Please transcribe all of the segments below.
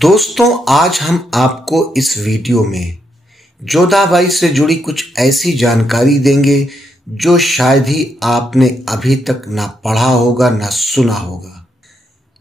दोस्तों, आज हम आपको इस वीडियो में जोधाबाई से जुड़ी कुछ ऐसी जानकारी देंगे जो शायद ही आपने अभी तक ना पढ़ा होगा, ना सुना होगा।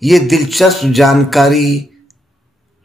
ये दिलचस्प जानकारी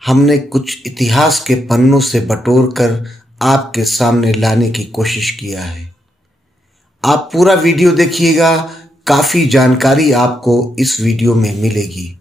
हमने कुछ इतिहास के पन्नों से बटोर कर आपके सामने लाने की कोशिश किया है। आप पूरा वीडियो देखिएगा, काफ़ी जानकारी आपको इस वीडियो में मिलेगी।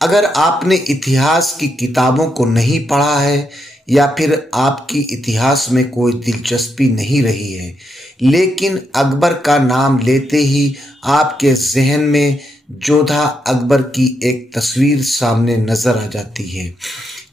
अगर आपने इतिहास की किताबों को नहीं पढ़ा है, या फिर आपकी इतिहास में कोई दिलचस्पी नहीं रही है, लेकिन अकबर का नाम लेते ही आपके जहन में जोधा अकबर की एक तस्वीर सामने नज़र आ जाती है।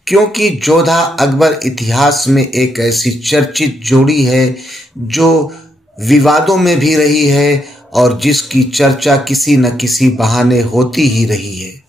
क्योंकि जोधा अकबर इतिहास में एक ऐसी चर्चित जोड़ी है, जो विवादों में भी रही है और जिसकी चर्चा किसी न किसी बहाने होती ही रही है।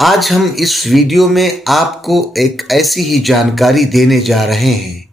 आज हम इस वीडियो में आपको एक ऐसी ही जानकारी देने जा रहे हैं।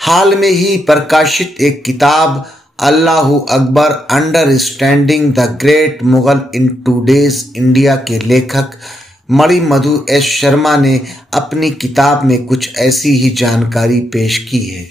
हाल में ही प्रकाशित एक किताब, Allah Akbar understanding the great Mughal in today's India के लेखक मणि मधु एस शर्मा ने अपनी किताब में कुछ ऐसी ही जानकारी पेश की है।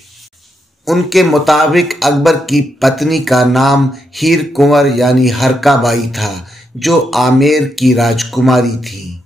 उनके मुताबिक अकबर की पत्नी का नाम हीर कुंवर यानी हरकाबाई था। जो आमेर की राजकुमारी थी।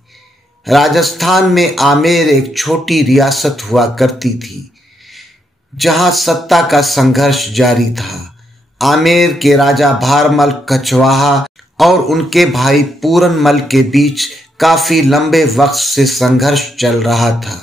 राजस्थान में आमेर एक छोटी रियासत हुआ करती थी, जहाँ सत्ता का संघर्ष जारी था। आमेर के राजा भारमल कछवाहा और उनके भाई पूरनमल के बीच काफ़ी लंबे वक्त से संघर्ष चल रहा था।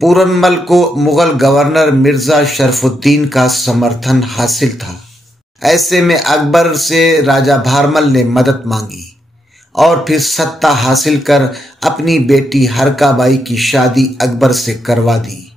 पूरनमल को मुगल गवर्नर मिर्ज़ा शरफुद्दीन का समर्थन हासिल था। ऐसे में अकबर से राजा भारमल ने मदद मांगी और फिर सत्ता हासिल कर अपनी बेटी हरकाबाई की शादी अकबर से करवा दी।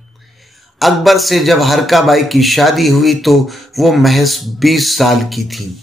अकबर से जब हरकाबाई की शादी हुई तो वो महज बीस साल की थी।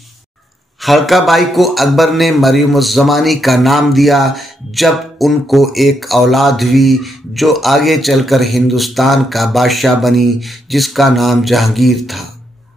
हरकाबाई को अकबर ने मरियम जमानी का नाम दिया, जब उनको एक औलाद हुई जो आगे चलकर हिंदुस्तान का बादशाह बनी, जिसका नाम जहांगीर था।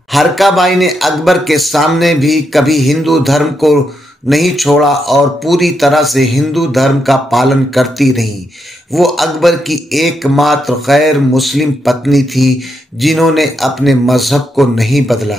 हरकाबाई ने अकबर के सामने भी कभी हिंदू धर्म को नहीं छोड़ा और पूरी तरह से हिंदू धर्म का पालन करती रही। वो अकबर की एकमात्र गैर मुस्लिम पत्नी थी, जिन्होंने अपने मज़हब को नहीं बदला।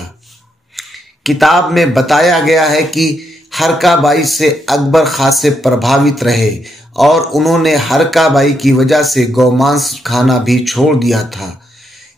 किताब में बताया गया है कि हरकाबाई से अकबर खासे प्रभावित रहे और उन्होंने हरकाबाई की वजह से गौमांस खाना भी छोड़ दिया था।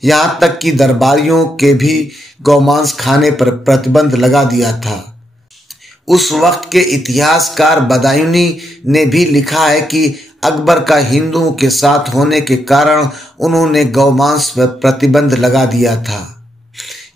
यहाँ तक कि दरबारियों के भी गौमांस खाने पर प्रतिबंध लगा दिया था। उस वक्त के इतिहासकार बदायूनी ने भी लिखा है कि अकबर का हिंदुओं के साथ होने के कारण उन्होंने गौमांस पर प्रतिबंध लगा दिया था।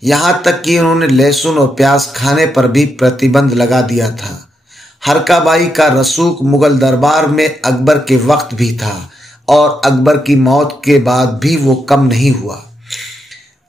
यहाँ तक कि उन्होंने लहसुन और प्याज खाने पर भी प्रतिबंध लगा दिया था। हरकाबाई का रसूख मुगल दरबार में अकबर के वक्त भी था और अकबर की मौत के बाद भी वो कम नहीं हुआ।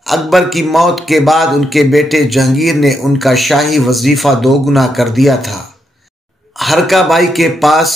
अकबर की मौत के बाद उनके बेटे जहांगीर ने उनका शाही वजीफा दोगुना कर दिया था। हरकाबाई के पास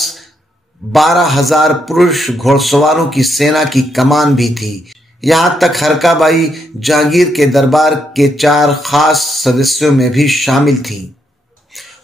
बारह हज़ार पुरुष घोड़सवारों की सेना की कमान भी थी। यहाँ तक हरकाबाई जहांगीर के दरबार के चार खास सदस्यों में भी शामिल थी।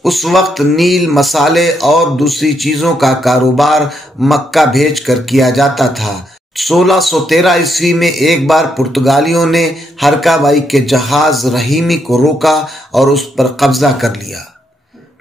उस वक्त नील मसाले और दूसरी चीज़ों का कारोबार मक्का भेज कर किया जाता था। 1613 ईस्वी में एक बार पुर्तगालियों ने हरकाबाई के जहाज़ रहीमी को रोका और उस पर कब्जा कर लिया।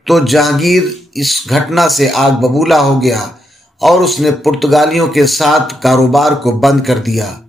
तो जहांगीर इस घटना से आग बबूला हो गया और उसने पुर्तगालियों के साथ कारोबार को बंद कर दिया।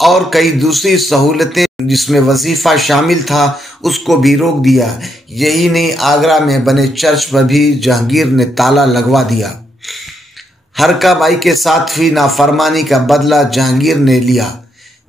और कई दूसरी सहूलतें जिसमें वजीफा शामिल था, उसको भी रोक दिया। यही नहीं, आगरा में बने चर्च पर भी जहांगीर ने ताला लगवा दिया। हरकाबाई के साथ हुई नाफरमानी का बदला जहांगीर ने लिया।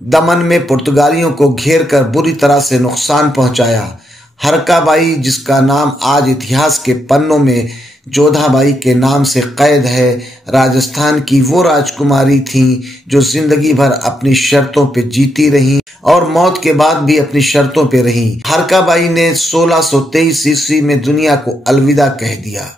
दमन में पुर्तगालियों को घेर कर बुरी तरह से नुकसान पहुँचाया। हरकाबाई जिसका नाम आज इतिहास के पन्नों में जोधाबाई के नाम से कैद है, राजस्थान की वो राजकुमारी थी जो ज़िंदगी भर अपनी शर्तों पे जीती रही और मौत के बाद भी अपनी शर्तों पे रही। हरकाबाई ने 1623 ईस्वी में दुनिया को अलविदा कह दिया।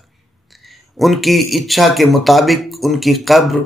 उनकी इच्छा के मुताबिक उनकी कब्र,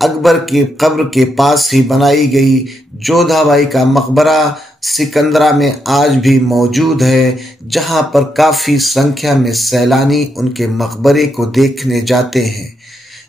अकबर की कब्र के पास ही बनाई गई जोधाबाई का मकबरा सिकंदरा में आज भी मौजूद है, जहाँ पर काफ़ी संख्या में सैलानी उनके मकबरे को देखने जाते हैं।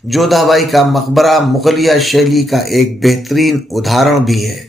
जोधाबाई का मकबरा मुगलिया शैली का एक बेहतरीन उदाहरण भी है।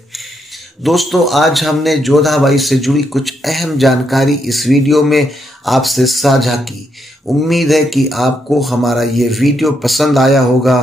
दोस्तों, आज हमने जोधाबाई से जुड़ी कुछ अहम जानकारी इस वीडियो में आपसे साझा की। उम्मीद है कि आपको हमारा ये वीडियो पसंद आया होगा।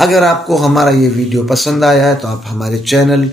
अगर आपको हमारा ये वीडियो पसंद आया है तो आप हमारे चैनल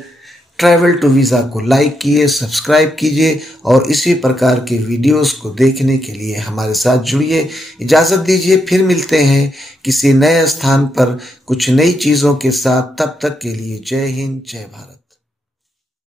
ट्रैवल टू वीज़ा को लाइक किए, सब्सक्राइब कीजिए और इसी प्रकार के वीडियोस को देखने के लिए हमारे साथ जुड़िए। इजाज़त दीजिए, फिर मिलते हैं किसी नए स्थान पर कुछ नई चीज़ों के साथ। तब तक के लिए जय हिंद, जय भारत।